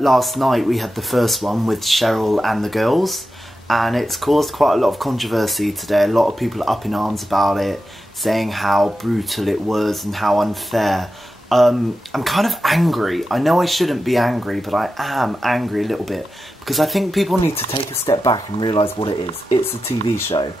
Last night we had the first one with Cheryl and the girls and it's caused quite a lot of controversy today. A lot of people are up in arms about it, saying how brutal it was and how unfair. Um, I'm kind of angry. I know I shouldn't be angry, but I am angry a little bit because I think people need to take a step back and realise what it is. It's a TV show.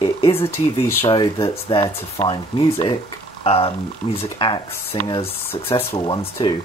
It is a TV show that's there to find music, um, music acts, singers, successful ones too,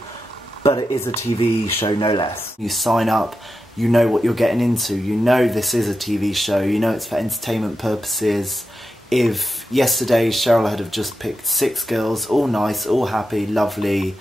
but it is a TV show no less. You sign up, you know what you're getting into, you know this is a TV show, you know it's for entertainment purposes. If yesterday Cheryl had have just picked six girls, all nice, all happy, lovely,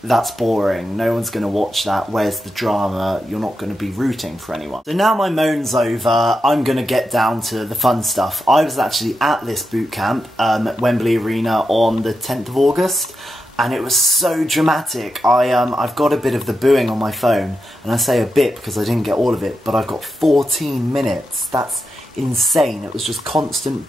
that's boring. No one's going to watch that. Where's the drama? You're not going to be rooting for anyone. So now my moan's over, I'm going to get down to the fun stuff. I was actually at this boot camp um, at Wembley Arena on the 10th of August and it was so dramatic. I um, I've got a bit of the booing on my phone, and I say a bit because I didn't get all of it, but I've got 14 minutes. That's insane. It was just constant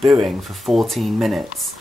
booing for 14 minutes.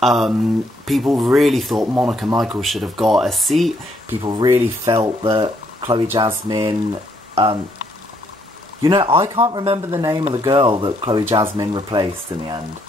Um, people really thought Monica Michael should have got a seat. People really felt that Chloe Jasmine. Um, you know, I can't remember the name of the girl that Chloe Jasmine replaced in the end.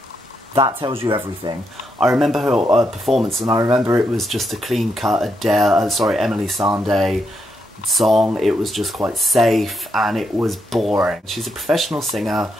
That tells you everything. I remember her uh, performance, and I remember it was just a clean cut Adele, uh, sorry, Emily Sandé song. It was just quite safe, and it was boring. She's a professional singer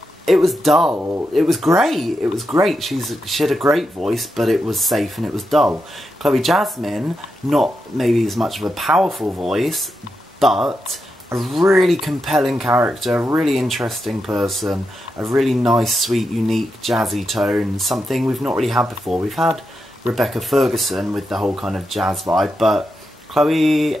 it was dull. It was great. It was great. She's she had a great voice, but it was safe and it was dull. Chloe Jasmine, not maybe as much of a powerful voice, but a really compelling character, a really interesting person, a really nice, sweet, unique, jazzy tone. Something we've not really had before. We've had Rebecca Ferguson with the whole kind of jazz vibe, but Chloe uh,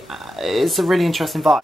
is a really interesting vibe.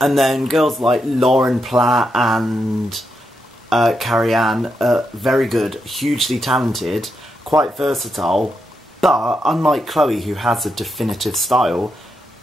And then girls like Lauren Platt and uh, Carrie Ann, uh, very good, hugely talented, quite versatile, but unlike Chloe, who has a definitive style,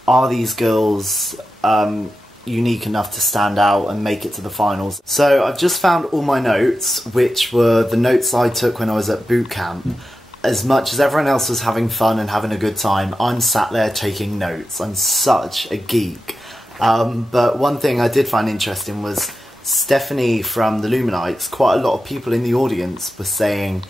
are these girls um, unique enough to stand out and make it to the finals? So I've just found all my notes, which were the notes I took when I was at boot camp. As much as everyone else was having fun and having a good time, I'm sat there taking notes. I'm such a geek. Um, but one thing I did find interesting was Stephanie from the Luminites, quite a lot of people in the audience were saying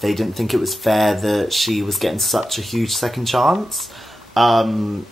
they didn't think it was fair that she was getting such a huge second chance. Um,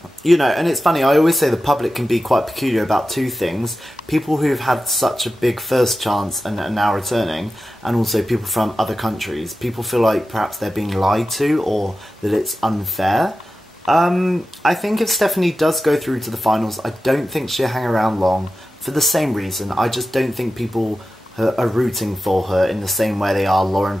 you know, and it's funny, I always say the public can be quite peculiar about two things people who've had such a big first chance and are now returning, and also people from other countries. People feel like perhaps they're being lied to or that it's unfair. Um, I think if Stephanie does go through to the finals, I don't think she'll hang around long for the same reason. I just don't think people are rooting for her in the same way they are Lauren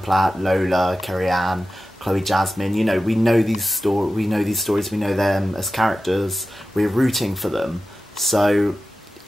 Platt, Lola, Carrie Ann, Chloe Jasmine. You know, we know these story, we know these stories, we know them as characters. We're rooting for them. So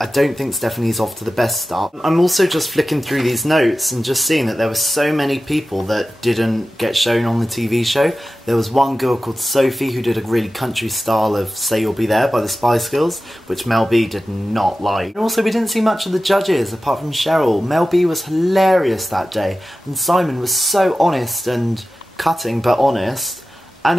I don't think Stephanie's off to the best start. I'm also just flicking through these notes and just seeing that there were so many people that didn't get shown on the TV show. There was one girl called Sophie who did a really country style of Say You'll Be There by the Spice Girls, which Mel B did not like. And also, we didn't see much of the judges apart from Cheryl. Mel B was hilarious that day, and Simon was so honest and cutting but honest. And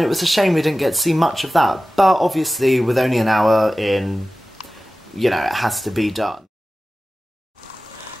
it was a shame we didn't get to see much of that. But obviously, with only an hour in you know, it has to be done.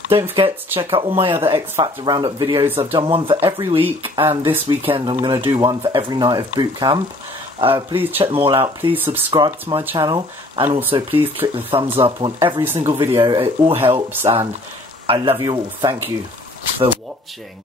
Don't forget to check out all my other X Factor Roundup videos. I've done one for every week, and this weekend I'm going to do one for every night of boot camp. Uh, please check them all out. Please subscribe to my channel, and also please click the thumbs up on every single video. It all helps, and I love you all. Thank you for watching.